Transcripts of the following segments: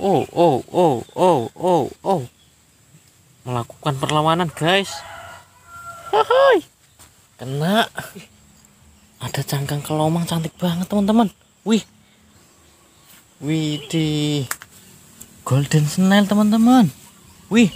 Oh, oh, oh, oh, oh, oh. Melakukan perlawanan, guys. Hai. Kena. Ada cangkang kelomang cantik banget, teman-teman. Wih. Wih, di golden snail, teman-teman. Wih.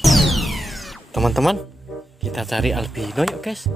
Teman-teman, kita cari albino yuk, guys.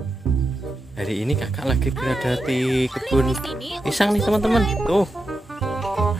Hari ini kakak lagi berada di kebun pisang nih, teman-teman. Tuh.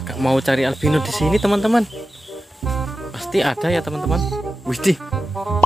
Kakak mau cari albino di sini, teman-teman pasti ada ya teman-teman. Widih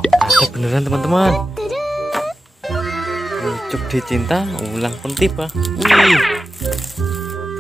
ada beneran teman-teman. Ucuk dicinta ulang pun tiba. Wih.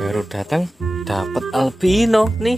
Baru datang dapat albino nih.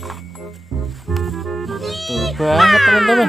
Betul banget teman-teman.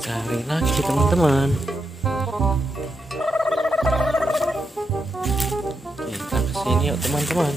Cari lagi teman-teman. Kita ke sini yuk teman-teman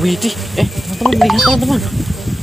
Widih, eh teman-teman lihat teman-teman.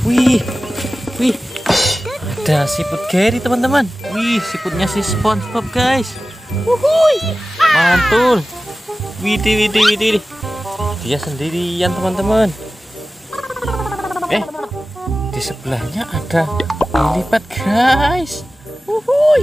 Wih, wih, ada siput Gary teman-teman. Wih, siputnya si SpongeBob guys. Wuhui, mantul. Widih, widih, widih. Dia sendirian teman-teman. Eh, di sebelahnya ada milipat guys. Wuhui,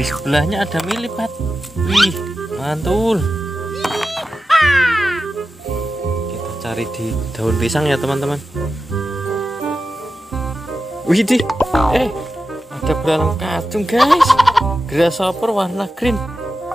di sebelahnya ada milipat. Wih, mantul. Cari di daun pisang ya teman-teman. Widih eh ada belalang kacung guys. Grasshopper warna green.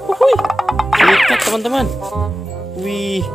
Wuhui. Ikat teman-teman. Wih.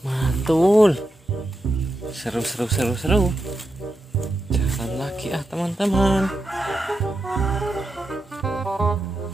Mantul. Seru seru seru seru. Jalan lagi ah teman-teman.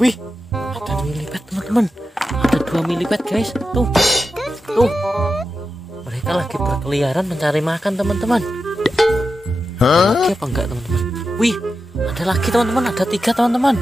Wih ada milipat teman-teman. Ada dua milipat guys. Tuh. Tuh mereka lagi berkeliaran mencari makan teman-teman. Lagi apa enggak teman-teman? Wih ada lagi teman-teman. Ada tiga teman-teman.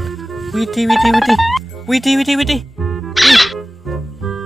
Widih widih widih widih widih widih wih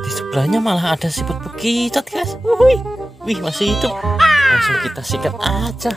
di sebelahnya malah ada siput bekicot guys. Wih wih masih hidup. Langsung kita sikat aja.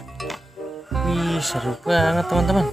Wih seru banget teman-teman.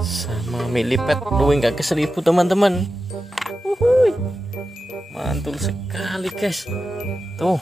Sama milipet luwing ke seribu teman-teman. Mantul sekali guys. Tuh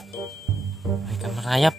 mereka merayap.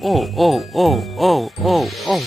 Oh oh oh oh oh oh.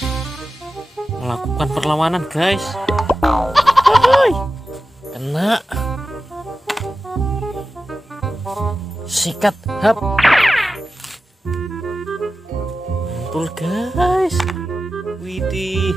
Melakukan perlawanan guys. Kena. Sikat hap. Mantul guys. Widih.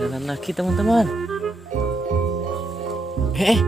Jalan lagi teman-teman. Eh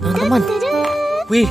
teman-teman. Wih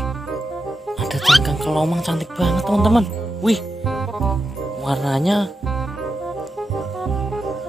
ada cangkang kelomang cantik banget teman-teman. Wih warnanya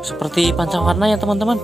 seperti pancawarna ya teman-teman.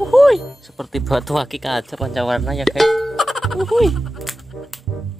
Uhuy. seperti batu akik aja pancawarna ya guys Uhuy.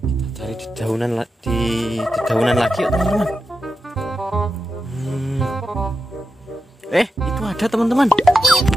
kita cari di daunan di, di daunan lagi ya teman-teman. Hmm. eh itu ada teman-teman.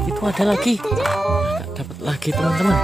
Itu ada lagi. Dapat lagi teman-teman.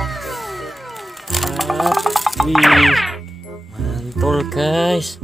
Wih mantul guys.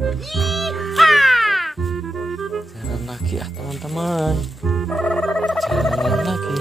Jalan lagi ah teman-teman. Jalan lagi.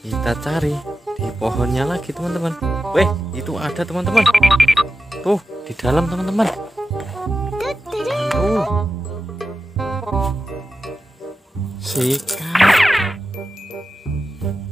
Kita cari di pohonnya lagi teman-teman. Weh itu ada teman-teman. Tuh di dalam teman-teman. Tuh sikat.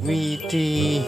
Widih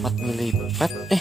empat milipat eh.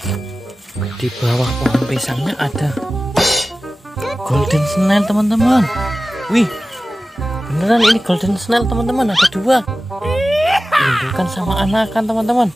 Di bawah pohon pisangnya ada golden snail teman-teman. Wih beneran ini golden snail teman-teman. Ada dua. Indukan sama anakan teman-teman.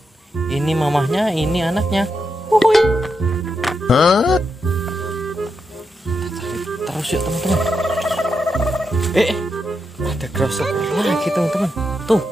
Ini mamahnya ini anaknya. Terus yuk teman-teman. Eh, ada grasshopper lagi teman-teman. Tuh.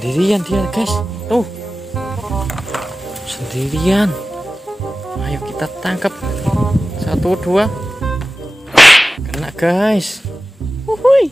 Sendirian dia guys. Tuh sendirian. Ayo kita tangkap. Satu dua. Kena guys. Wuhui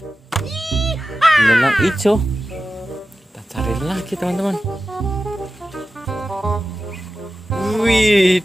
belang hijau kita cari lagi teman-teman. Wih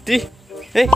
eh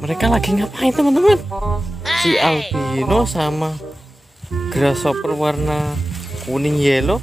mereka lagi ngapain teman-teman? Si albino sama grasshopper warna kuning yellow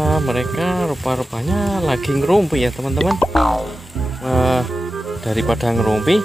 Mereka rupa-rupanya lagi ngerumpi ya teman-teman. Wah, daripada ngerumpi,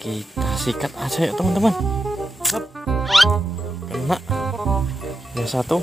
kita sikat aja ya teman-teman. Kena. Yang satu.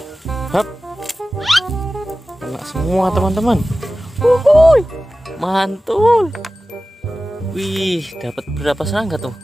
Hap. Kena semua teman-teman. Mantul. Wih, dapat berapa serangga tuh?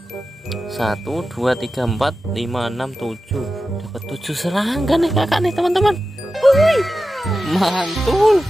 Satu, dua, tiga, empat, lima, enam, tujuh. Dapat tujuh serangga nih kakak nih teman-teman. Wuhui. Mantul.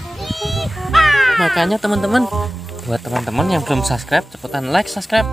Makanya teman-teman, buat teman-teman yang belum subscribe, cepetan like, subscribe,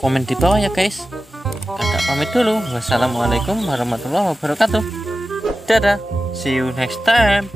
komen di bawah ya guys. Kakak pamit dulu. Wassalamualaikum warahmatullahi wabarakatuh. Dadah. See you next time.